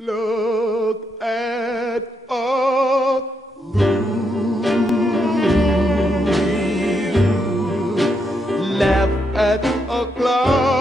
Look at a fool. Laugh at a clown.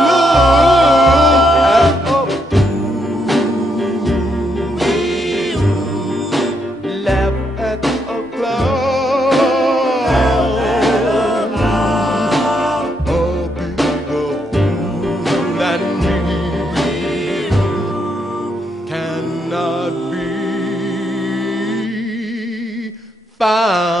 Bye.